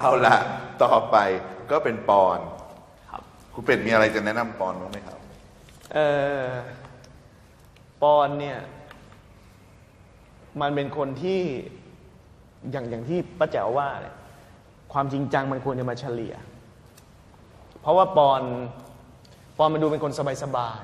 เอาละต่อไปก็เป็นปอนครับครูเป็ดมีอะไรจะแนะนำปอนบ้างไหมครับ เออปอนเนี่ย มันเป็นคนที่อย่างอย่างที่ป้าแจ๋วว่าเนี่ยความจริงจังมันควรจะมาเฉลี่ย เพราะว่าปอนปอนมันดูเป็นคนสบาย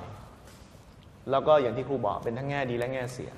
ๆแล้วก็อย่างที่ครูบอกเป็นทั้งแง่ดีและแง่เสีย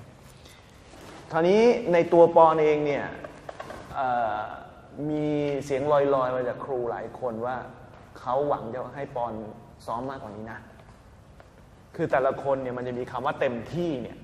คราวนี้ในตัวปอนเองเนี่ยเอ่อ มีเสียงลอยๆมาจากครูหลายคนว่าเขาหวังจะให้ปอนซ้อมมากกว่านี้นะ คือแต่ละคนเนี่ยมันจะมีคำว่าเต็มที่เนี่ย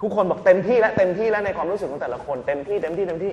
ทุกคนบอกเต็มที่แล้วเต็มที่แล้วในความรู้สึกของแต่ละคนเต็มที่เต็มที่เต็มที่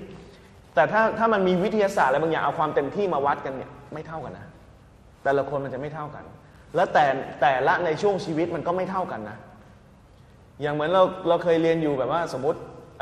แต่ถ้าถ้ามันมีวิทยาศาสตร์อะไรบางอย่างเอาความเต็มที่มาวัดกันเนี่ยไม่เท่ากันนะ แต่ละคนมันจะไม่เท่ากัน และแต่แต่ละในช่วงชีวิตมันก็ไม่เท่ากันนะ อย่างเหมือนเราเราเคยเรียนอยู่แบบว่าสมมติเ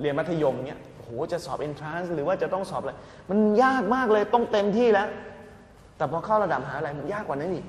เรียนมัธยมเนี่ย โอ้โหจะสอบ entrance หรือว่าจะต้องสอบอะไร มันยากมากเลยต้องเต็มที่แล้ว แต่พอเข้าระดับมหาอะไรมันยากกว่านั้นอีก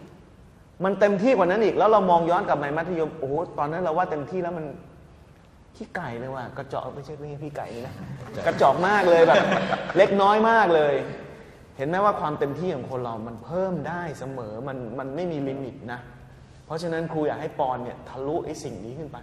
มันเต็มที่กว่านั้นอีก แล้วเรามองย้อนกลับไปมัธยมโอ้โหตอนนั้นเราว่าเต็มที่แล้วมันขี้ไก่เลยว่ะกระจอกไม่ใช่ไม่ใช่พี่ไก่นี่นะกระจอกมากเลยแบบ เล็กน้อยมากเลย เห็นไหมว่าความเต็มที่ของคนเรามันเพิ่มได้เสมอมันมันไม่มีลิมิตนะ เพราะฉะนั้นครูอยากให้ปอนเนี่ยทะลุไอ้สิ่งนี้ขึ้นไป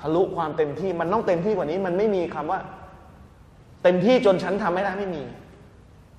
ทะลุความเต็มที่มันต้องเต็มที่กว่านี้ มันไม่มีคำว่า เต็มที่จนฉันทำไม่ได้ไม่มี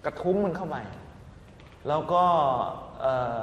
กระทุ้งมันเข้าไป แล้วก็เอ่อ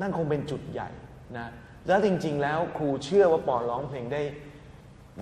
นั่นคงเป็นจุดใหญ่นะแล้วจริง ๆ แล้วครูเชื่อว่าปอนร้องเพลงได้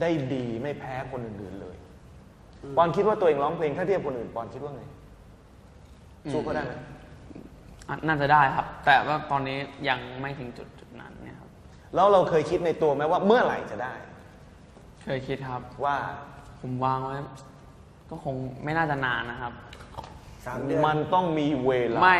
ได้ดีไม่แพ้คนอื่นๆเลยปอนคิดว่าตัวเองร้องเพลงถ้าเทียบคนอื่นปอนคิดว่าไงสู้ก็ได้ไหมอะน่าจะได้ครับ แต่ว่าตอนนี้ยังไม่ถึงจุดจุดนั้นเนี่ยครับแล้วเราเคยคิดในตัวไหมว่าเมื่อไหร่จะได้ เคยคิดครับว่าผมวางไว้ ก็คงไม่น่าจะนานนะครับ สามเดือนมันต้องมีเวลา ไม่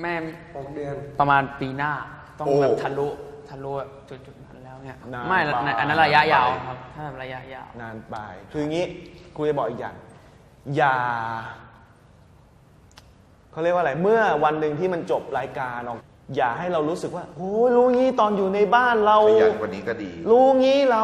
แม่หกเดือน ประมาณปีหน้า ต้องโอ้แบบทะลุทะลุแบบจุดจุดนั้นแล้วเนี่ยนานไม่ไป อันนั้นระยะยาวครับ ถ้าแบบระยะยาว นานไป คืออย่างนี้ครูจะบอกอีกอย่าง อย่าเขาเรียกว่าอะไร เมื่อวันหนึ่งที่มันจบรายการออก อย่าให้เรารู้สึกว่าโอ้ยรู้งี้ตอนอยู่ในบ้านเรา ขยันกว่านี้ก็ดี รู้งี้เรา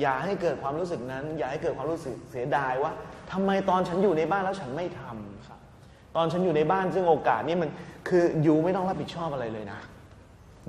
อย่าให้เกิดความรู้สึกนั้น อย่าให้เกิดความรู้สึกเสียดายว่าทำไมตอนฉันอยู่ในบ้านแล้วฉันไม่ทำครับ ตอนฉันอยู่ในบ้านซึ่งโอกาสนี้มันคืออยู่ไม่ต้องรับผิดชอบอะไรเลยนะ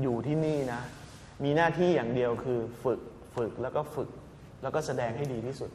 อยู่ที่นี่นะ มีหน้าที่อย่างเดียวคือฝึกฝึกแล้วก็ฝึก แล้วก็แสดงให้ดีที่สุด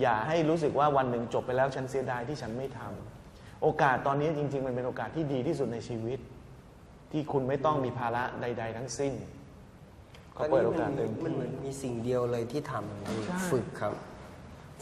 อย่าให้รู้สึกว่าวันหนึ่งจบไปแล้วฉันเสียดายที่ฉันไม่ทำโอกาสตอนนี้จริง ๆ มันเป็นโอกาสที่ดีที่สุดในชีวิต ที่คุณไม่ต้องมีภาระใด ๆ ทั้งสิ้นเขาเปิดโอกาสเต็มมันที่เหมือนมีสิ่งเดียวเลยที่ทำคือใช่ฝึกครับ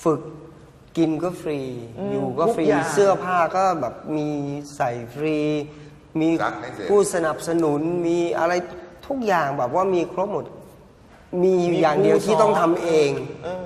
ฝึกกินก็ฟรีอืมอยู่ก็ฟรีทุกอย่างเสื้อผ้าก็แบบมีใส่ฟรี มีซักให้เสร็จ ผู้สนับสนุน มีอะไรทุกอย่างแบบว่ามีครบหมด มีอยู่มีอย่างเดียวครูที่ต้องสอนทำเอง เออ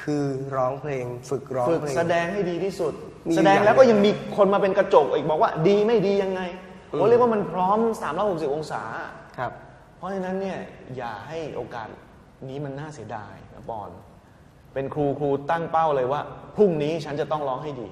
คือร้องเพลง ฝึกร้องฝึกเพลง แสดงให้ดีที่สุด มีแสดงอย่างแล้วก็ยังมีคนมาเป็นกระจกอีกบอกว่าดีไม่ดียังไง ผมเรียกว่ามันพร้อม 360 องศา ครับ เพราะฉะนั้นเนี่ยอย่าให้โอกาสนี้มันน่าเสียดายนะปอนเป็นครูครูตั้งเป้าเลยว่า พรุ่งนี้ฉันจะต้องร้องให้ดี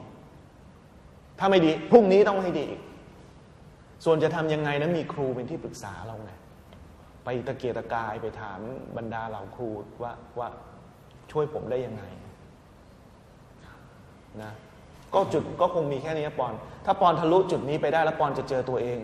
ถ้าไม่ดี พรุ่งนี้ต้องให้ดีอีกส่วนจะทำยังไงนะมีครูเป็นที่ปรึกษาเราไงไปตะเกียกตะกายไปถามบรรดาเหล่าครูว่าว่าช่วยผมได้ยังไงนะ ก็จุดก็คงมีแค่นี้ปอน ถ้าปอนทะลุจุดนี้ไปได้แล้วปอนจะเจอตัวเอง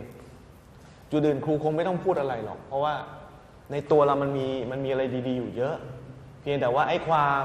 จุดอื่นครูคงไม่ต้องพูดอะไรหรอก เพราะว่าในตัวเรามันมีมันมีอะไรดี ๆ อยู่เยอะ เพียงแต่ว่าไอ้ความ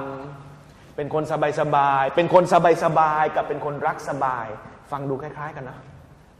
เป็นคนสบายๆเป็นคนสบายๆกับเป็นคนรักสบาย ฟังดูคล้าย ๆ กันนะ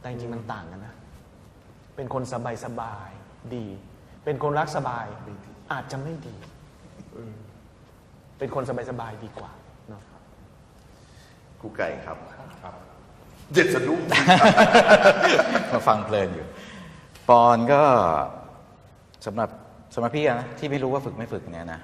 แต่จริงๆมันต่างกันนะ เป็นคนสบายๆดี เป็นคนรักสบายอาจจะไม่ดี เป็นคนสบายๆดีกว่า ครูไก่ครับครับเจ็ดสะดุ้งมาฟังเพลินอยู่ ปอนก็สำหรับสำหรับพี่อะนะที่ไม่รู้ว่าฝึกไม่ฝึกเนี่ยนะ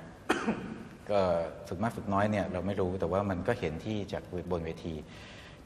ก็ฝึกมากฝึกน้อยเนี่ยเราไม่รู้แต่ว่ามันก็เห็นที่จากบนเวที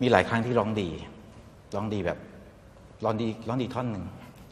มีหลายครั้งที่ร้องดีร้องดีแบบร้องดีร้องดีท่อนหนึ่ง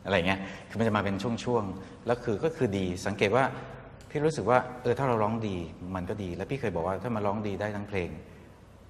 อะไรเงี้ยคือมันจะมาเป็นช่วงๆแล้วคือก็คือดีสังเกตว่าพี่รู้สึกว่าเออถ้าเราร้องดีมันก็ดี แล้วพี่เคยบอกว่าถ้ามาร้องดีได้ทั้งเพลง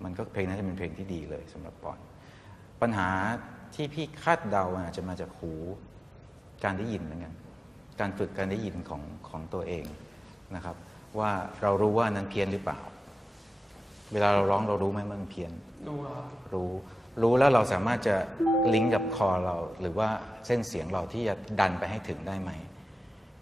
มันก็เพลงนั้นจะเป็นเพลงที่ดีเลยสำหรับปอน ปัญหาที่พี่คาดเดาอาจจะมาจากหูการได้ยินเหมือนกันการฝึกการได้ยินของของตัวเองนะครับ ว่าเรารู้ว่านั้นเพี้ยนหรือเปล่า เวลาเราร้องเรารู้ไหมว่ามันเพี้ยน รู้รู้รู้แล้วเราสามารถจะลิงก์กับคอเรา หรือว่าเส้นเสียงเราที่จะดันไปให้ถึงได้ไหม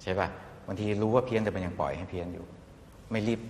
ใช่ป่ะบางทีรู้ว่าเพี้ยนแต่มันยังปล่อยให้เพี้ยนอยู่ ไม่รีบ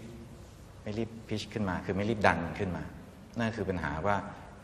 พิชขึ้นมา คือไม่รีบดันมันขึ้นมา นั่นคือปัญหาว่า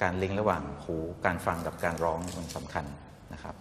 การลิงก์ระหว่างหูการฟังกับการร้องมันสำคัญนะครับ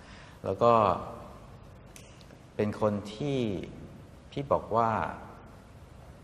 แล้วก็เป็นคนที่พี่บอกว่า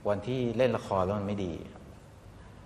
วันที่เล่นละครแล้วมันไม่ดี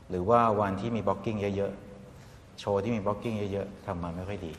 หรือว่าวันที่มีบล็อกกิ้งเยอะๆ โชว์ที่มีบล็อกกิ้งเยอะๆทำมาไม่ค่อยดี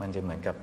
มันจะเหมือนกับ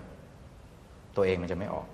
ตัวเองมันจะไม่ออก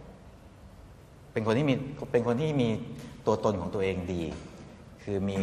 เป็นคนที่มีเป็นคนที่มีตัวตนของตัวเองดี คือมี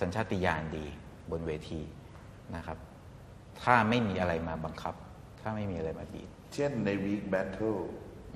สัญชาติญาณดีบนเวทีนะครับ ถ้าไม่มีอะไรมาบังคับ ถ้าไม่มีอะไรมาบีบเช่นในวีคแบทเทิล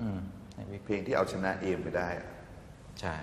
อืมในวิเพลงที่เอาชนะเอมไปได้อะใช่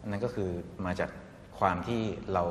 อันนั้นก็คือมาจากความที่เรา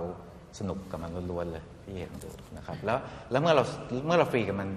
สนุกกับมันล้วนๆเลยที่เห็นดูนะครับ แล้วแล้วเมื่อเราเมื่อเราฟรีกับมัน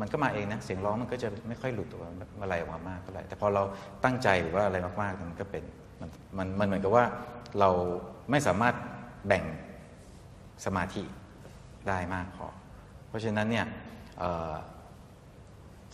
มันก็มาเองนะ เสียงร้องมันก็จะไม่ค่อยหลุดออกมาอะไรออกมามากเท่าไหร่แต่พอเราตั้งใจหรือว่าอะไรมากๆมันก็เป็นมันมันมันเหมือนกับว่าเราไม่สามารถแบ่ง สมาธิได้มากพอ เพราะฉะนั้นเนี่ย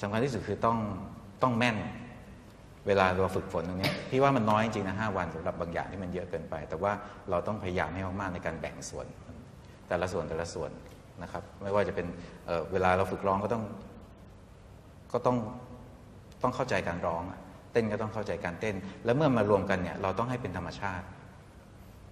สำคัญที่สุดคือต้องต้องแม่นเวลาเราฝึกฝนตรงนี้พี่ว่ามันน้อยจริงนะห้าวันสำหรับบางอย่างที่มันเยอะเกินไป แต่ว่าเราต้องพยายามให้มากๆในการแบ่งส่วน แต่ละส่วนแต่ละส่วนนะครับ ไม่ว่าจะเป็นเเวลาเราฝึกร้องก็ต้อง ก็ต้องต้องเข้าใจการร้องเต้นก็ต้องเข้าใจการเต้น แล้วเมื่อมารวมกันเนี่ยเราต้องให้เป็นธรรมชาติ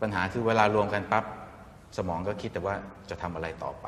ปัญหาคือเวลารวมกันปั๊บ สมองก็คิดแต่ว่าจะทำอะไรต่อไป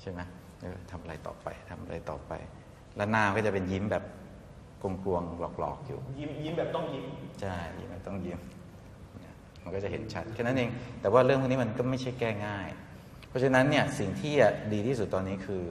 ใช่ไหมเออทำอะไรต่อไปทำอะไรต่อไป แล้วหน้าก็จะเป็นยิ้มแบบกลวงๆหลอกๆอยู่ ยิ้มยิ้มแบบต้องยิ้มใช่ยิ้มมันต้องยิ้มเนี่ยมันก็จะเห็นชัดแค่นั้นเอง แต่ว่าเรื่องพวกนี้มันก็ไม่ใช่แก้ง่าย เพราะฉะนั้นเนี่ยสิ่งที่ดีที่สุดตอนนี้คือ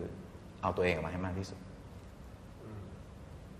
เอาตัวเองออกมาให้มากที่สุด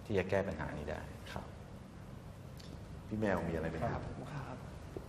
ที่จะแก้ปัญหานี้ได้ครับ พี่แมวมีอะไรไหมครับ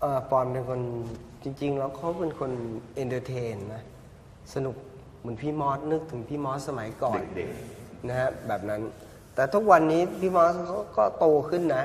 เอ่อปอนเป็นคนจริง ๆ แล้วเขาเป็นคนเอนเตอร์เทนนะสนุกเหมือนพี่มอสนึกถึงพี่มอสสมัยก่อนเด็กนะฮะแบบนั้น แต่ทุกวันนี้พี่มอสเขาก็โตขึ้นนะ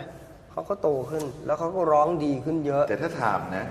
เขาก็โตขึ้น แล้วเขาก็ร้องดีขึ้นเยอะแต่ถ้าถามนะ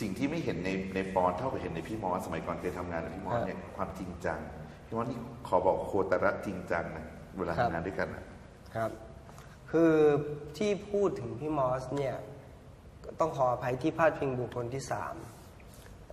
สิ่งที่ไม่เห็นในในปอนเท่ากับเห็นในพี่มอสสมัยก่อนเคยทำงานกับพี่มอสเนี่ยความจริงจังพี่มอสนี่ขอบอกโคตรจริงจังนะเวลาครับ ทำงานด้วยกันอะ ครับ คือที่พูดถึงพี่มอสเนี่ยก็ ต้องขออภัยที่พลาดพิงบุคคลที่สาม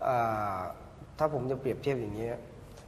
อ่าถ้าผมจะเปรียบเทียบอย่างนี้ย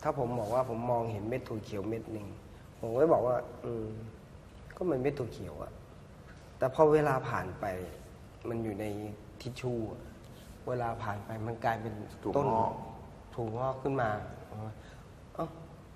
ถ้าผมบอกว่าผมมองเห็นเม็ดถั่วเขียวเม็ดหนึ่งผมก็บอกว่า อืม ก็มันเม็ดถั่วเขียวอะแต่พอเวลาผ่านไป มันอยู่ในทิชชู่อะเวลาผ่านไปมันกลายเป็นถั่วต้นงอกถั่วงอกขึ้นมาเอ้า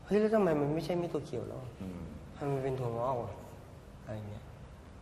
เฮ้ยแล้วทำไมมันไม่ใช่เม็ดถั่วเขียวแล้วอืมทำไมมันเป็นถั่วงอกวะอะไรเงี้ย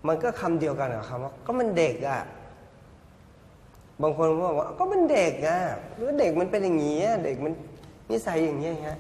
มันก็คำเดียวกันกับคำว่าก็มันเด็กอะ่ะ บางคนก็บอกว่าก็มันเด็กอะ่ะหรือเด็กมันเป็นอย่างนี้อะเด็กมันนิสัยอย่างนี้ยฮะ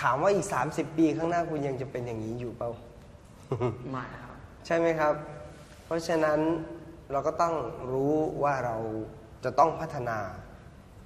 ถามว่าอีกสามสิบปีข้างหน้าคุณยังจะเป็นอย่างนี้อยู่เปล่า ไม่ครับ ใช่ไหมครับ เพราะฉะนั้นเราก็ต้องรู้ว่าเราจะต้องพัฒนา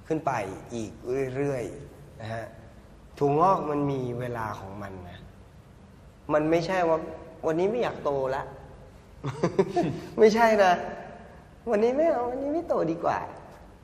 ขึ้นไปอีกเรื่อยๆนะฮะถั่วงอกมันมีเวลาของมันนะ มันไม่ใช่ว่าวันนี้ไม่อยากโตแล้วไม่ใช่นะ วันนี้ไม่เอาวันนี้ไม่โตดีกว่า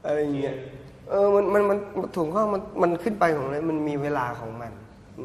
อะไรอย่างเงี้ยเออมันมันมันถุงข้างมันมันขึ้นไปของมันมันมีเวลาของมัน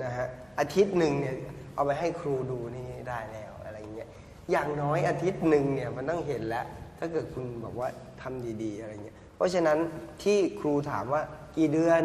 นะฮะอาทิตย์หนึ่งเนี่ยเอาไปให้ครูดูนี่ได้แล้วอะไรอย่างเงี้ยอย่างน้อยอาทิตย์หนึ่งเนี่ยมันต้องเห็นแล้ว ถ้าเกิดคุณบอกว่าทำดีๆอะไรเงี้ยเพราะฉะนั้นที่ครูถามว่ากี่เดือน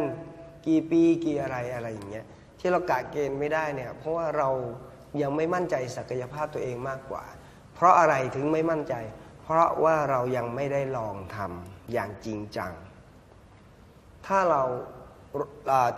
กี่ปีกี่อะไรอะไรอย่างเงี้ยที่เรากะเกณฑ์ไม่ได้เนี่ยเพราะว่าเรายังไม่มั่นใจศักยภาพตัวเองมากกว่า เพราะอะไรถึงไม่มั่นใจ เพราะว่าเรายังไม่ได้ลองทำอย่างจริงจัง ถ้าเรา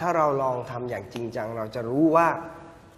ถ้าเราลองทำอย่างจริงจัง เราจะรู้ว่า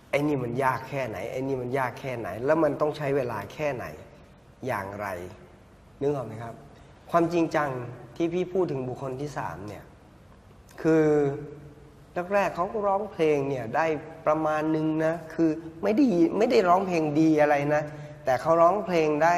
ไอ้นี่มันยากแค่ไหนไอ้นี่มันยากแค่ไหน แล้วมันต้องใช้เวลาแค่ไหนอย่างไรนึกออกไหมครับ ความจริงจังที่พี่พูดถึงบุคคลที่สามเนี่ยคือแรกๆเขาก็ร้องเพลงเนี่ยได้ประมาณนึงนะคือไม่ได้ไม่ได้ร้องเพลงดีอะไรนะ แต่เขาร้องเพลงได้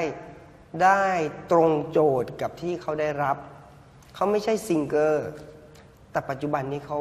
ได้ตรงโจทย์กับที่เขาได้รับ เขาไม่ใช่ซิงเกอร์ แต่ปัจจุบันนี้เขา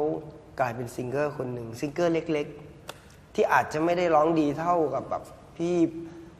กลายเป็นซิงเกอร์คนหนึ่งซิงเกอร์เล็ก ๆ ที่อาจจะไม่ได้ร้องดีเท่ากับแบบพี่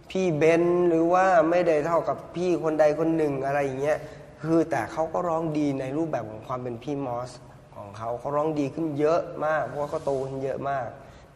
พี่เบนหรือว่าไม่ได้เท่ากับพี่คนใดคนหนึ่งอะไรอย่างเงี้ยคือแต่เขาก็ร้องดีในรูปแบบของความเป็นพี่มอสของของเขาเขาร้องดีขึ้นเยอะมาก เพราะว่าเขาโตขึ้นเยอะมาก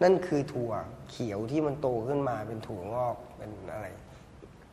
นั่นคือถั่วเขียวที่มันโตขึ้นมาเป็นถั่วงอกเป็นอะไร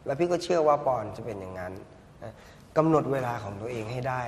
แล้วพี่ก็เชื่อว่าปอนจะเป็นอย่างนั้นนะกำหนดเวลาของตัวเองให้ได้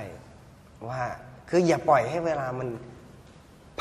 ว่าคืออย่าปล่อยให้เวลามัน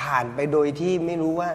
ผ่านไปโดยที่ไม่รู้ว่า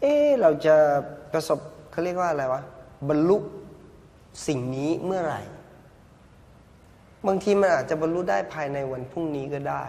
เอ๊เราจะประสบเขาเรียกว่าอะไรวะบรรลุสิ่งนี้เมื่อไหร่ บางทีมันอาจจะบรรลุได้ภายในวันพรุ่งนี้ก็ได้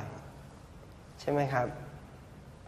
ใช่ไหมครับ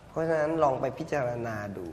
เพราะฉะนั้นลองไปพิจารณาดู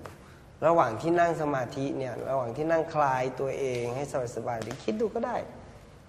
ระหว่างที่นั่งสมาธิเนี่ยระหว่างที่นั่งคลายตัวเองให้สบายๆหรือคิดดูก็ได้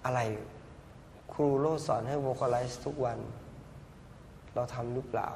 อะไรครูโลสอนให้ vocalize ทุกวัน เราทำหรือเปล่า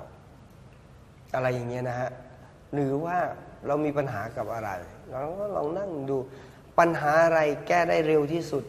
อะไรอย่างเงี้ยนะฮะ หรือว่าเรามีปัญหากับอะไร เราก็ลองนั่งดูปัญหาอะไรแก้ได้เร็วที่สุด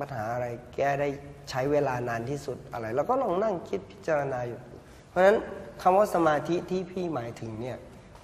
ปัญหาอะไรแก้ได้ใช้เวลานานที่สุดอะไรเราก็ลองนั่งคิดพิจารณาอยู่ เพราะฉะนั้นคำว่าสมาธิที่พี่หมายถึงเนี่ย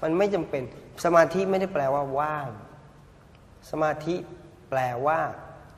มันไม่จำเป็น สมาธิไม่ได้แปลว่าว่าง สมาธิแปลว่า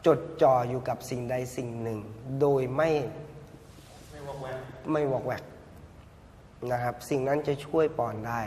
จดจ่ออยู่กับสิ่งใดสิ่งหนึ่ง โดยไม่ไม่วอกแวกไม่วอกแวกนะครับ สิ่งนั้นจะช่วยปอนได้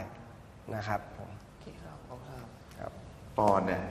นะครับผมโอเคครับขอบคุณครับครับปอนเนี่ย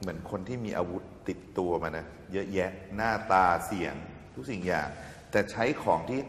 เหมือนคนที่มีอาวุธติดตัวมานะเยอะแยะหน้าตาเสียงทุกสิ่งอย่าง แต่ใช้ของที่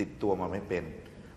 ติดตัวมาไม่เป็น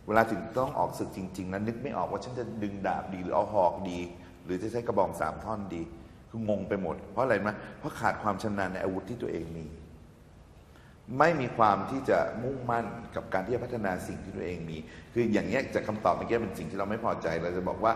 เวลาถึงต้องออกศึกจริง ๆ นั้นนึกไม่ออกว่าฉันจะดึงดาบดีหรือเอาหอกดี หรือจะใช้กระบองสามท่อนดี คืองงไปหมด เพราะอะไรไหมเพราะขาดความชำนาญในอาวุธที่ตัวเองมี ไม่มีความที่จะมุ่งมั่นกับการที่จะพัฒนาสิ่งที่ตัวเองมี คืออย่างเงี้ยจากคำตอบเมื่อกี้เป็นสิ่งที่เราไม่พอใจ เราจะบอกว่า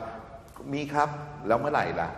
มีครับแล้วเมื่อไหร่ล่ะ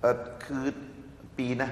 เออคือปีนะ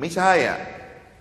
ไม่ใช่อะ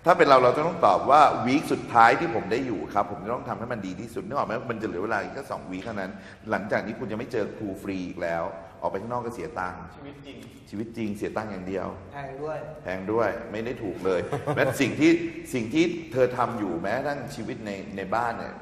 ถ้าเป็นเราเราจะต้องตอบว่าวีคสุดท้ายที่ผมได้อยู่ครับ ผมจะต้องทำให้มันดีที่สุดนึกออกไหมมันจะเหลือเวลาแค่สองวีคเท่านั้น หลังจากนี้คุณจะไม่เจอครูฟรีอีกแล้ว ออกไปข้างนอกก็เสียตังค์ชีวิตจริง ชีวิตจริงเสียตังค์อย่างเดียว แพงด้วย แพงด้วยไม่ได้ถูกเลยแม้สิ่งที่สิ่งที่เธอทำอยู่แม้กระทั่งชีวิตในในบ้านเนี่ย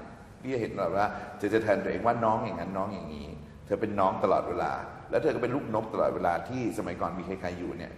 พี่จะเห็นแบบว่าเธอจะแทนตัวเองว่าน้องอย่างนั้นน้องอย่างนี้ เธอเป็นน้องตลอดเวลา แล้วเธอก็เป็นลูกนกตลอดเวลาที่สมัยก่อนมีใครๆอยู่เนี่ย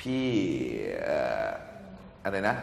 พี่เอ่ออะไรนะ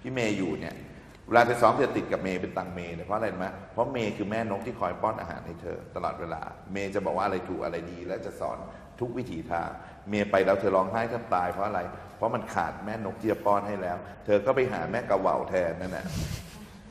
พี่เมย์อยู่เนี่ยเวลาเธอซ้อมเธอติดกับเมย์เป็นตังเมย์เนี่ยเพราะอะไรไหมเพราะเมย์คือแม่นกที่คอยป้อนอาหารให้เธอ ตลอดเวลา เมย์จะบอกว่าอะไรถูกอะไรดี และจะสอนทุกวิถีทาง เมย์ไปแล้วเธอร้องไห้แทบตายเพราะอะไร เพราะมันขาดแม่นกที่จะป้อนให้แล้ว เธอก็ไปหาแม่กระเหว่าแทนนั่นแหละ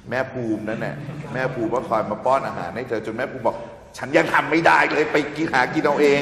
แม่ภูมินั่นแหละแม่ภูมิก็คอยมาป้อนอาหารให้เธอจนแม่ภูมิบอก ฉันยังทำไม่ได้เลยไปกินหากินเอาเอง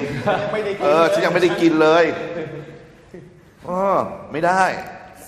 เออฉันยังไม่ได้กินเลยเออไม่ได้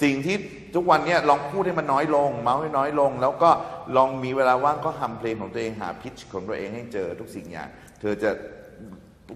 สิ่งที่ ทุกวันเนี้ยลองพูดให้มันน้อยลง เมาส์ให้น้อยลง แล้วก็ลองมีเวลาว่างก็ทำเพลงของตัวเองหาพิชของตัวเองให้เจอทุกสิ่งอย่าง เธอจะ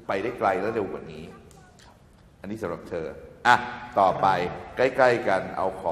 ไปได้ไกลและเร็วกว่านี้ อันนี้สำหรับเธอ อะ ต่อไปใกล้ ๆ กันเอาของ